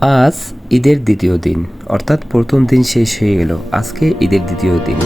আজ ঈদের দ্বিতীয় দিন, অর্থাৎ প্রথম দিন শেষ হয়ে গেল। আজকে ঈদের দ্বিতীয় দিন।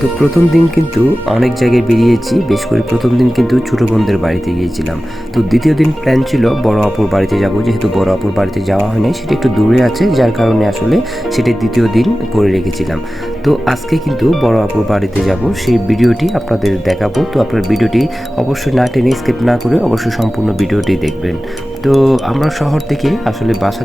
তো প্রথম দিন কিন্তু অনেক জায়গায় বেরিয়েছি, বেশ করে প্রথম দিন কিন্তু ছোটো বোনদের বাড়িতে গিয়েছিলাম। তো দ্বিতীয় দিন প্ল্যান ছিল, বড় অপুর বাড়িতে যাব। যেহেতু বড় অপুর বাড়িতে যাওয়া হয়নি, সেটা একটু দূরে আছে, যার কারণে আসলে সেটা দ্বিতীয় দিন করে রেখেছিলাম। তো আজকে কিন্তু বড় অপুর বাড়িতে যাব, সেই ভিডিওটি আপনাদের দেখাবো। তো আপনার ভিডিওটি অবশ্যই না টেনে স্কিপ না করে অবশ্যই সম্পূর্ণ ভিডিওটি দেখবেন। তো আমরা শহর থেকে আসলে বাসা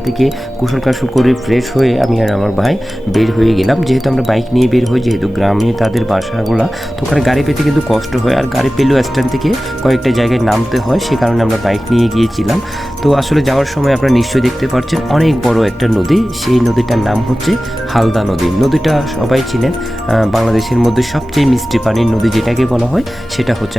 থেকে কুশল কাশল করে ফ্রেশ হয়ে আমি আর আমার ভাই বের হয়ে গেলাম। যেহেতু আমরা বাইক নিয়ে বের হই যেহেতু গ্রামে তাদের বাসাগুলো তো ওখানে গাড়ি পেতে কিন্তু কষ্ট হয়। আর গাড়ি পেলেও স্ট্যান্ড থেকে কয়েকটা জায়গায় নামতে হয় সে কারণে আমরা বাইক নিয়ে গিয়েছিলাম। তো আসলে যাওয়ার সময় আপনারা নিশ্চয়ই দেখতে পাচ্ছেন অনেক বড় একটা নদী। সেই নদীটার নাম হচ্ছে হালদা নদী। নদীটা সবাই আহ, বাংলাদেশের মধ্যে সবচেয়ে মিষ্টি পানির নদী যেটাকে বলা হয় সেটা হচ্ছে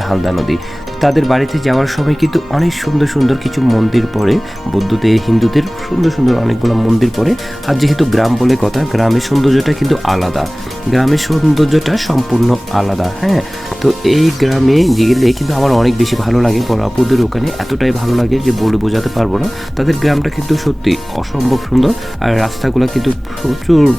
হালদা নদী। তাদের বাড়িতে যাওয়ার সময় কিন্তু অনেক সুন্দর সুন্দর কিছু মন্দির পড়ে বৌদ্ধদের, হিন্দুদের, সুন্দর সুন্দর অনেকগুলো মন্দির পড়ে আর যেহেতু গ্রাম বলে কথা, গ্রামের সৌন্দর্যটা কিন্তু আলাদা। গ্রামের সৌন্দর্যটা সম্পূর্ণ আলাদা হ্যাঁ? তো এই গ্রামে গেলে কিন্তু আমার অনেক বেশি ভালো লাগে। বড় আপুদের ওখানে এতটাই ভালো লাগে যে বলে বোঝাতে পারব না। তাদের গ্রামটা কিন্তু সত্যি অসম্ভব সুন্দর। আর রাস্তাগুলো কিন্তু প্রচুর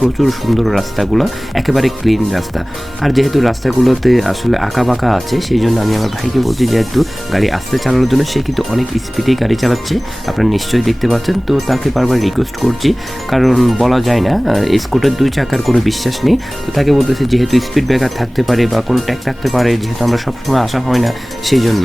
প্রচুর সুন্দর রাস্তাগুলো। একেবারে ক্লিন রাস্তা। আর যেহেতু রাস্তাগুলোতে আসলে আঁকা বাঁকা আছে, সেই জন্য আমি আমার ভাইকে বলছি যেহেতু গাড়ি আস্তে চালানোর জন্য। সে কিন্তু অনেক স্পিডেই গাড়ি চালাচ্ছে। আপনারা নিশ্চয়ই দেখতে পাচ্ছেন। তো তাকে বারবার রিকোয়েস্ট করছি। কারণ বলা যায় না স্কুটার দুই চাকার কোনো বিশ্বাস নেই। তো তাকে বলতেছে, যেহেতু স্পিড ব্রেকার থাকতে পারে বা কোনো ট্যাগ থাকতে পারে, যেহেতু আমরা সবসময় আসা হয় না, সেই জন্য।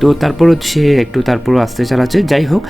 তো তারপরও সে একটু তারপরও আস্তে চালাচ্ছে। যাই হোক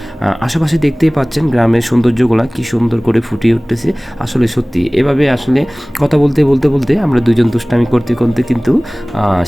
আশেপাশে দেখতেই পাচ্ছেন গ্রামের সৌন্দর্যগুলো কি সুন্দর করে ফুটিয়ে উঠতেছে। আসলে সত্যি, এভাবে আসলে কথা বলতে বলতে বলতে আমরা দুজন দুষ্টামি করতে করতে কিন্তু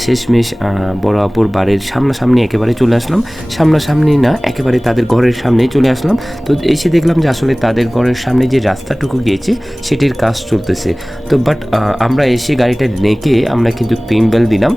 শেষমেশ বড় আপুর বাড়ির সামনাসামনি একেবারে চলে আসলাম। সামনাসামনি না, একেবারে তাদের ঘরের সামনেই চলে আসলাম। তো এসে দেখলাম যে আসলে তাদের ঘরের সামনে যে রাস্তাটুকু গিয়েছে, সেটির কাজ চলতেছে। তো বাট আমরা এসে গাড়িটা নেকে আমরা কিন্তু পিম্বেল দিলাম।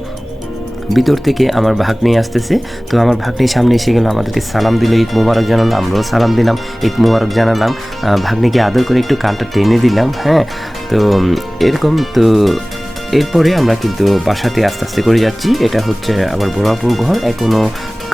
ভিতর থেকে আমার ভাগ্নি আসতেছে। তো আমার ভাগ্নির সামনে এসে গেল, আমাদেরকে সালাম দিল, ঈদ মোবারক জানালো, আমরাও সালাম দিলাম, ঈদ মোবারক জানালাম। ভাগ্নিকে আদর করে একটু কানটা টেনে দিলাম হ্যাঁ? তো এরকম তো এরপরে আমরা কিন্তু বাসাতে আস্তে আস্তে করে যাচ্ছি। এটা হচ্ছে আমার বোরাপুর ঘর। এখনও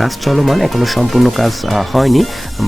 কাজ চলমান, এখনও সম্পূর্ণ কাজ হয়নি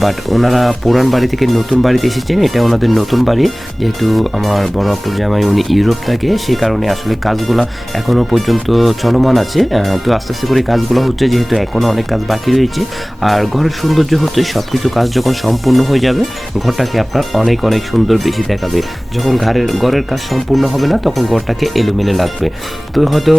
বাট ওনারা পুরান বাড়ি থেকে নতুন বাড়িতে এসেছেন, এটা ওনাদের নতুন বাড়ি, যেহেতু আমার বড় আপুর জামাই উনি ইউরোপ থাকে, সেই কারণে আসলে কাজগুলো এখনও পর্যন্ত চলমান আছে তো আস্তে আস্তে করে কাজগুলো হচ্ছে, যেহেতু এখনও অনেক কাজ বাকি রয়েছে, আর ঘরের সৌন্দর্য হচ্ছে সব কিছু কাজ যখন সম্পূর্ণ হয়ে যাবে, ঘরটাকে আপনার অনেক অনেক সুন্দর বেশি দেখাবে, যখন ঘরের ঘরের কাজ সম্পূর্ণ হবে না, তখন ঘরটাকে এলোমেলে লাগবে, তো হয়তো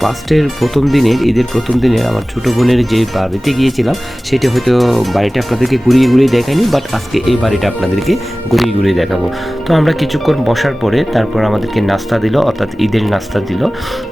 ফার্স্টের প্রথম দিনের, ঈদের প্রথম দিনের আমার ছোট বোনের যে বাড়িতে গিয়েছিলাম, সেটা হয়তো বাড়িটা আপনাদেরকে ঘুরিয়ে ঘুরিয়ে দেখায়নি বাট আজকে এই বাড়িটা আপনাদেরকে ঘুরিয়ে ঘুরিয়ে দেখাবো। তো আমরা কিছুক্ষণ বসার পরে তারপর আমাদেরকে নাস্তা দিল, অর্থাৎ ঈদের নাস্তা দিল।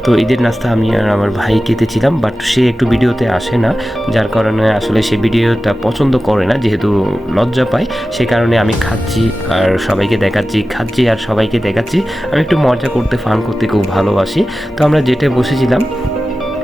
তো ঈদের নাস্তা আমি আর আমার ভাই খেতেছিলাম বাট সে একটু ভিডিওতে আসে না, যার কারণে আসলে সে ভিডিওটা পছন্দ করে না, যেহেতু লজ্জা পায়। সে কারণে আমি খাচ্ছি আর সবাইকে দেখাচ্ছি, খাচ্ছি আর সবাইকে দেখাচ্ছি। আমি একটু মজা করতে ফান করতে খুব ভালোবাসি। তো আমরা যেটা বসেছিলাম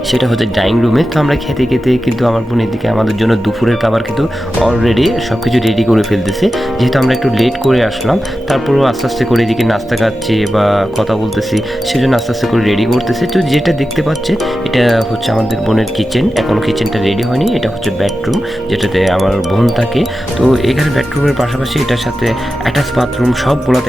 সেটা হচ্ছে ডাইনিং রুমে তো আমরা খেতে খেতে কিন্তু আমার বোনের দিকে আমাদের জন্য দুপুরের খাবার কিন্তু অলরেডি সব কিছু রেডি করে ফেলতেছে। যেহেতু আমরা একটু লেট করে আসলাম, তারপরও আস্তে আস্তে করে এদিকে নাস্তা খাচ্ছি বা কথা বলতেছি, সেজন্য আস্তে আস্তে করে রেডি করতেছে। তো যেটা দেখতে পাচ্ছে, এটা হচ্ছে আমাদের বোনের কিচেন এখনও কিচেনটা রেডি হয়নি, এটা হচ্ছে বেডরুম যেটাতে আমার বোন থাকে। তো এখানে বেডরুমের পাশাপাশি এটার সাথে অ্যাটাচ বাথরুম সবগুলোতে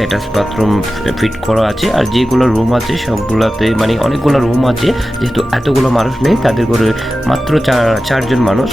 অ্যাটাচ বাথরুম ফিট করা আছে। আর যেগুলো রুম আছে, সবগুলোতে মানে অনেকগুলো রুম আছে, যেহেতু এতগুলো মানুষ নেই, তাদের করে মাত্র চার, চারজন মানুষ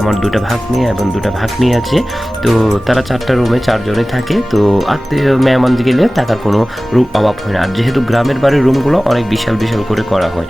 আমার দুটা ভাগ নিয়ে এবং দুটা ভাগ নিয়ে আছে। তো তারা চারটা রুমে চারজনে থাকে। তো আত্মীয় মেহমান গেলে থাকার কোনো রূপ অভাব হয় না। আর যেহেতু গ্রামের বাড়ির রুমগুলো অনেক বিশাল বিশাল করে করা হয়।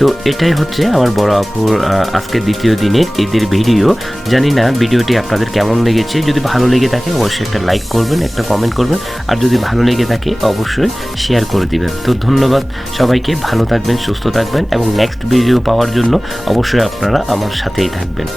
তো এটাই হচ্ছে আমার বড় আপুর আজকে দ্বিতীয় দিনের এদের ভিডিও। জানি না ভিডিওটি আপনাদের কেমন লেগেছে। যদি ভালো লেগে থাকে অবশ্যই একটা লাইক করবেন, একটা কমেন্ট করবেন। আর যদি ভালো লেগে থাকে অবশ্যই শেয়ার করে দিবেন। তো ধন্যবাদ সবাইকে, ভালো থাকবেন, সুস্থ থাকবেন এবং নেক্সট ভিডিও পাওয়ার জন্য অবশ্যই আপনারা আমার সাথেই থাকবেন।